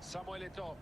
Samuel Eto'o.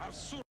Assurdo.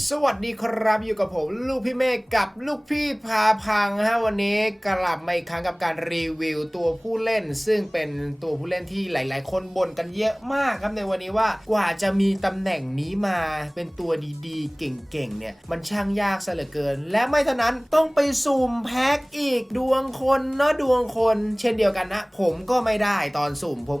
สวัสดีครับอยู่กับผมลูกพี่เมฆกับลูกพี่พาพังฮะวันนี้กลับมาอีกครั้งกับการรีวิวตัวผู้เล่น ซึ่งเป็นตัวผู้เล่นที่หลาย ๆ คนบ่นกันเยอะมากครับในวันนี้ว่ากว่าจะมีตำแหน่งนี้มาเป็นตัวดีๆ เก่ง ๆ เนี่ย มันช่างยากซะเหลือเกิน และไม่เท่านั้นต้องไปสุ่มแพ็คอีกดวงคนเนาะดวงคน เช่นเดียวกันนะ ผมก็ไม่ได้ตอนสุ่ม ผม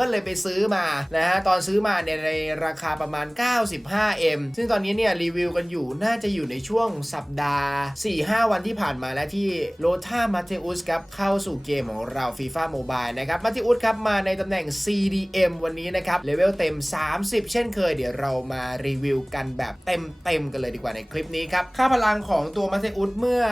ก็เลยไปซื้อมานะฮะตอนซื้อมาเนี่ยในราคาประมาณ 95M ซึ่งตอนนี้เนี่ยรีวิวกันอยู่น่าจะอยู่ในช่วงสัปดาห์ 4-5 วันที่ผ่านมาแล้วที่โลธามาเทอุสครับเข้าสู่เกมของเรา FIFA Mobile นะครับมาเทอุสครับมาในตำแหน่ง CDM วันนี้นะครับเลเวลเต็ม 30 เช่นเคยเดี๋ยวเรามารีวิวกันแบบเต็มๆกันเลยดีกว่าในคลิปนี้ครับค่าพลังของตัวมาเทอุสเมื่อ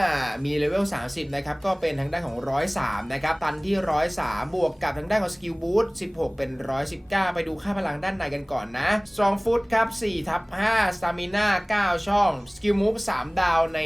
มีเลเวล 30 นะครับก็เป็นทางด้านของ 103 นะครับตันที่ 103 บวกกับทางด้านของสกิลบูท16 เป็น 119 ไปดูค่าพลังด้านในกันก่อนนะ Strong Foot ครับ4ทับ5 Stamina 9ช่อง Skill Move 3ดาวใน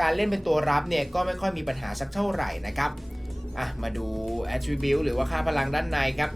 การเล่นเป็นตัวรับเนี่ย ก็ไม่ค่อยมีปัญหาสักเท่าไหร่นะครับ อะ มาดู Attribute หรือว่าค่าพลังด้านในครับ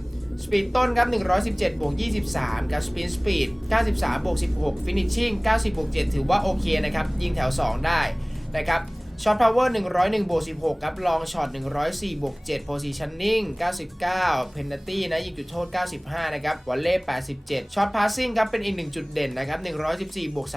สปีดต้นครับ 117 บวก 23 กับสปินสปีด 93 บวก 16 ฟินิชชิ่ง 90 บวก 7 ถือว่าโอเคนะครับ ยิงแถว 2 ได้นะครับ ช็อตพาวเวอร์101บวก16 ครับ ลองช็อต 104บวก7โพซิชันนิ่ง99 เพนนัลตี้นะยิงจุดโทษ 95 นะครับวอลเล่87 ช็อตพาสซิ่งครับ เป็นอีก 1 จุดเด่นนะครับ 114บวก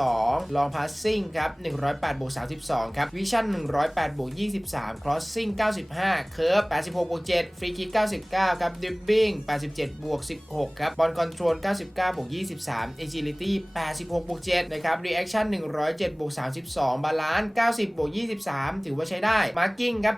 32 ลองพาสซิ่งครับ 108บวก32 ครับ วิชั่น 108บวก23 ครอสซิ่ง 95 เคิร์ฟ86บวก7ฟรีคิก99 ครับดิบบิ้ง87บวก16 ครับ บอลคอนโทรล 99บวก23 agility 86บวก7นะครับ reaction 107บวก32 บาลานซ์90บวก23 ถือว่าใช้ได้ Marking ครับ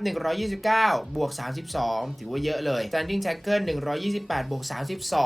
129 บวก 32 ถือว่าเยอะเลย Standing Tackle 128 บวก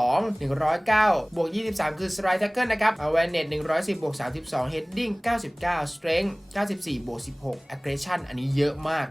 32 109 บวก 23 คือ Strike Tackle นะครับ Awareness 110 บวก 32 Heading 99 Strength 94 บวก 16 Aggression อันนี้เยอะมาก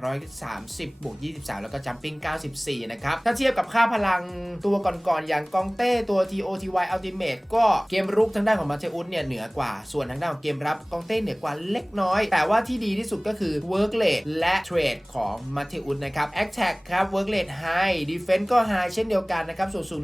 130 บวก 23 แล้วก็ Jumping 94 นะครับ ถ้าเทียบกับค่าพลังตัวก่อนๆ อย่างกองเต้ตัว TOTY Ultimate ก็เกมรุกทางด้านของมาเทอุสเนี่ยเหนือกว่า ส่วนทางด้านของเกมรับกองเต้เหนือกว่าเล็กน้อย แต่ว่าที่ดีที่สุดก็คือ Work Rate และ Trade ของมาเทอุสนะครับ Attack ครับ Work Rate High Defense ก็ High เช่นเดียวกันนะครับ ส่วนสูง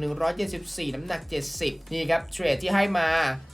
174 น้ำหนัก 70 นี่ครับ Trade ที่ให้มา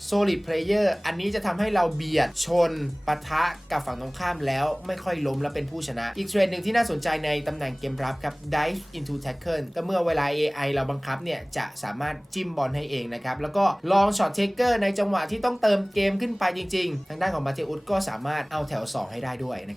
Solid Player อันนี้จะทำให้เราเบียดชนปะทะกับฝั่งตรงข้ามแล้วไม่ค่อยล้มและเป็นผู้ชนะ อีกเทรดหนึ่งที่น่าสนใจในตำแหน่งเกมรับครับ Dive into Tackle ก็เมื่อเวลา AI เราบังคับเนี่ยจะสามารถจิ้มบอลให้เองนะครับ แล้วก็ลองช็อตเทคเกอร์ในจังหวะที่ต้องเติมเกมขึ้นไปจริง ๆ ทางด้านของมาเทอุสก็สามารถเอาแถว 2 ให้ได้ด้วยนะครับ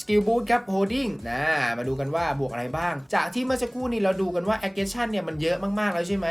สกิลบูทครับโฮดดิ้งนะมาดูกันว่าบวกอะไรบ้าง จากที่เมื่อสักครู่นี้เราดูกันว่า aggression เนี่ยมันเยอะมาก ๆ แล้วใช่ไหม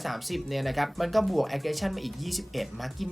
130 เนี่ยนะครับ มันก็บวก aggression มาอีก 21 มากิน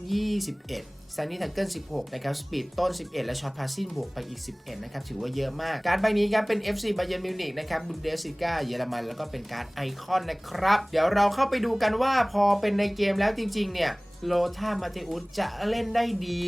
21ซันนี่ทักเกิล16 นะครับ สปีดต้น 11 และช็อตพาสซิ่งบวกไปอีก 11 นะครับ ถือว่าเยอะมาก การดใบนี้ครับ เป็น FC บาเย r n มิวนิกนะครับบุนเดสิก้าเยอรมัน แล้วก็เป็นการ์ดไอคอนนะครับ เดี๋ยวเราเข้าไปดูกันว่าพอเป็นในเกมแล้วจริง ๆ เนี่ย โลธามาเตอุสจะเล่นได้ดี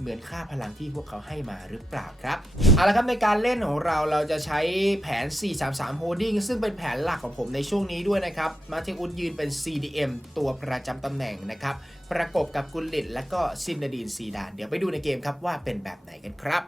เหมือนค่าพลังที่พวกเขาให้มาหรือเปล่าครับเอาละครับในการเล่นของเราเราจะใช้แผน 433 Holding ซึ่งเป็นแผนหลักของผมในช่วงนี้ด้วยนะครับมาเทอุสยืนเป็น CDM ตัวประจำตำแหน่งนะครับประกบกับกุลลิตและก็ซินนาดีนซีดาน เดี๋ยวไปดูในเกมครับว่าเป็นแบบไหนกันครับ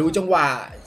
ดูจังหวะ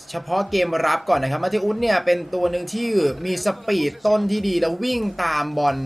เฉพาะเกมรับก่อนนะครับมาเทอุสเนี่ยเป็นตัวหนึ่งที่มีสปีดต้นที่ดีแล้ววิ่งตามบอล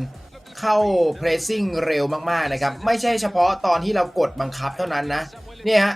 เข้าเพรสซิ่งเร็วมากๆนะครับ ไม่ใช่เฉพาะตอนที่เรากดบังคับเท่านั้นนะ เนี่ยฮะ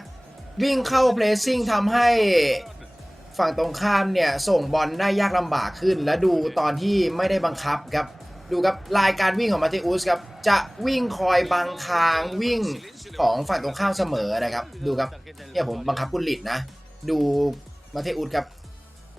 วิ่งเข้าเพรสซิ่งทำให้ฝั่งตรงข้ามเนี่ยส่งบอลได้ยากลำบากขึ้น และดูตอนที่ไม่ได้บังคับครับ ดูครับลายการวิ่งของมาเทอุสครับจะวิ่งคอยบังทางวิ่งของฝั่งตรงข้ามเสมอนะครับ ดูครับเนี่ยผมบังคับกุลลิตนะ ดูมาเทอุสครับ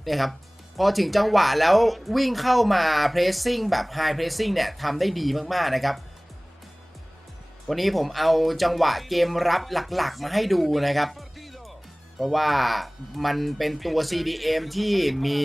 เนี่ยครับ พอถึงจังหวะแล้ววิ่งเข้ามาเพรสซิ่งแบบไฮเพรสซิ่งเนี่ยทำได้ดีมากๆนะครับ วันนี้ผมเอาจังหวะเกมรับหลักๆมาให้ดูนะครับ เพราะว่ามันเป็นตัว CDM ที่มี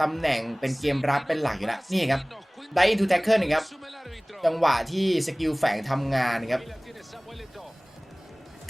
ตำแหน่งเป็นเกมรับเป็นหลักอยู่แล้วนี่ครับได้ into tackle นะครับ จังหวะที่สกิลแฝงทำงานนะครับ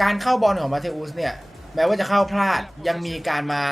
การเข้าบอลของมาเทอุสเนี่ย แม้ว่าจะเข้าพลาดยังมีการมา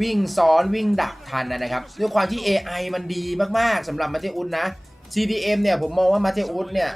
วิ่งซ้อนวิ่งดักทันนะครับด้วยความที่ AI มันดีมากๆสำหรับมาเทอุสนะ CDM เนี่ยผมมองว่ามาเทอุสเนี่ย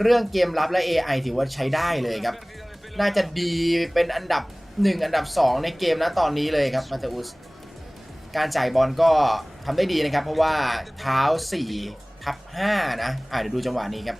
เรื่องเกมรับและ AI ถือว่าใช้ได้เลยครับ น่าจะดีเป็นอันดับ 1 อันดับ 2 ในเกมนะตอนนี้เลยครับมาเทอุสการจ่ายบอลก็ทำได้ดีนะครับ เพราะว่าเท้า4ทับ5นะอ่าเดี๋ยวดูจังหวะนี้ครับ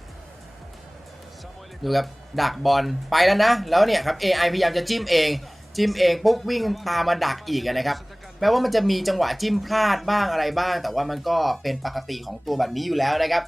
ดูครับดักบอลไปแล้วนะ แล้วเนี่ยครับ AI พยายามจะจิ้มเอง จิ้มเองปุ๊บวิ่งตามมาดักอีกนะครับแม้ว่ามันจะมีจังหวะจิ้มพลาดบ้างอะไรบ้าง แต่ว่ามันก็เป็นปกติของตัวแบบนี้อยู่แล้วนะครับ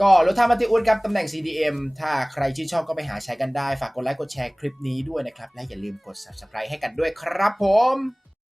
ก็รถทามาติอุสครับตำแหน่ง CDM ถ้าใครชื่นชอบก็ไปหาใช้กันได้ ฝากกดไลค์กดแชร์คลิปนี้ด้วยนะครับ และอย่าลืมกด subscribe ให้กันด้วยครับผม